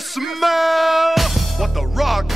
smell what the rock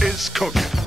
is cooking.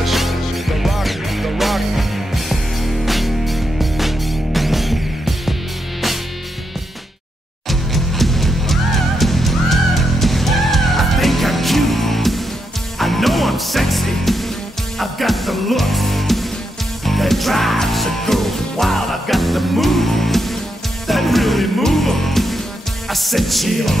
神奇哦。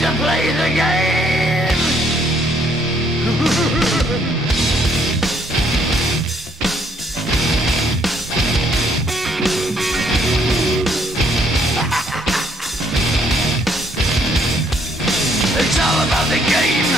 got to play the game. It's all about the game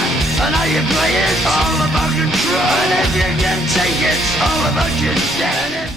and how you play it. All about control. And if you can take it, all about your debt.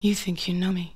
You think you know me.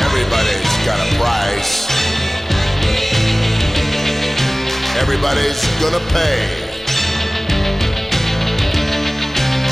Everybody's got a price. Everybody's gonna pay.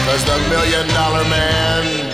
Cause the million dollar man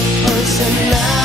personality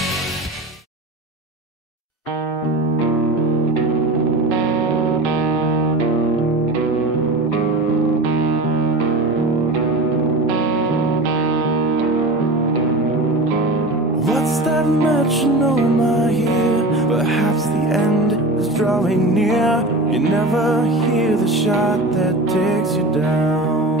that takes you down.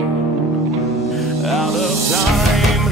Out of time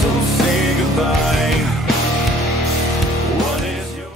So say goodbye. What is your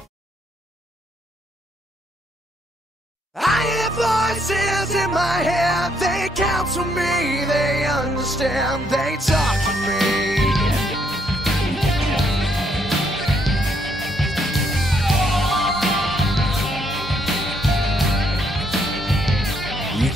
I hear voices in my head, they counsel me, they understand, they talk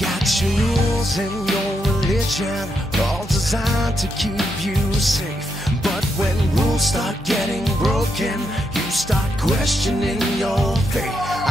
got your rules and your religion, all designed to keep you safe. But when rules start getting broken, you start questioning your faith.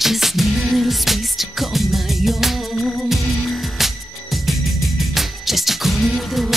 just need a little space to call my own. Just a corner of the